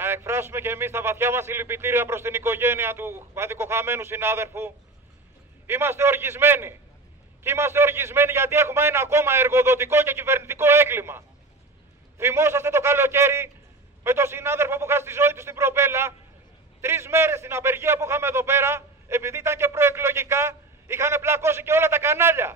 να εκφράσουμε και εμείς τα βαθιά μας συλληπιτήρια προς την οικογένεια του αδικοχαμένου συνάδελφου. Είμαστε οργισμένοι. Και είμαστε οργισμένοι γιατί έχουμε ένα ακόμα εργοδοτικό και κυβερνητικό έγκλημα. Θυμόσαστε το καλοκαίρι με τον συνάδελφο που είχα στη ζωή του στην προπέλα, τρεις μέρες στην απεργία που είχαμε εδώ πέρα, επειδή ήταν και προεκλογικά, είχαν πλακώσει και όλα τα κανάλια.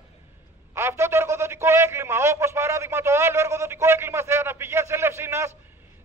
Αυτό το εργοδοτικό έγκλημα, όπως παράδειγμα το άλλο εργοδοτικό έγκλημα στην αναπηγία της Ελευσίνας,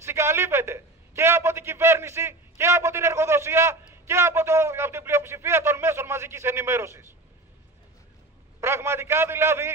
συγκαλύπτεται και από την κυβέρνηση και από την εργοδοσία και από, το, από την πλειοψηφία των μέσων μαζικής ενημέρωσης. Πραγματικά δηλαδή,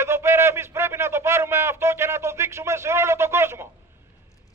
εδώ πέρα εμείς πρέπει να το πάρουμε αυτό και να το δείξουμε σε όλο τον κόσμο.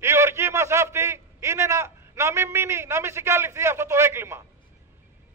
Η οργή μας αυτή είναι να, να μην μείνει, να μην συγκαλυφθεί αυτό το έγκλημα.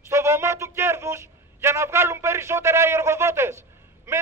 Στο βωμό του κέρδους, για να βγάλουν περισσότερα οι εργοδότες, με,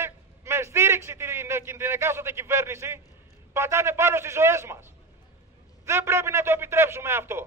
με στήριξη την, την εκάστοτε κυβέρνηση, πατάνε πάνω στις ζωές μας. Δεν πρέπει να το επιτρέψουμε αυτό.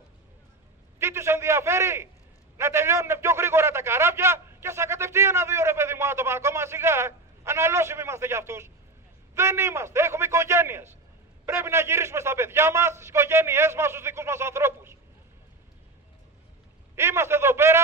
Τι τους ενδιαφέρει; Να τελειώνουν πιο γρήγορα τα καράβια και θα κατευτεί ένα-δύο ρε παιδί μου άτομα ακόμα σιγά. Αναλώσιμοι είμαστε για αυτούς. Δεν είμαστε, έχουμε οικογένειες. Πρέπει να γυρίσουμε στα παιδιά μας, στις οικογένειές μας, στους δικούς μας ανθρώπους. Είμαστε εδώ πέρα,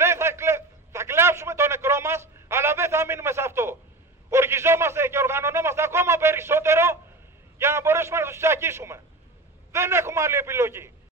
δεν θα, κλε... θα κλάψουμε το νεκρό μας, αλλά δεν θα μείνουμε σε αυτό. Οργιζόμαστε και οργανωνόμαστε ακόμα περισσότερο για να μπορέσουμε να τους τσακίσουμε. Δεν έχουμε άλλη επιλογή.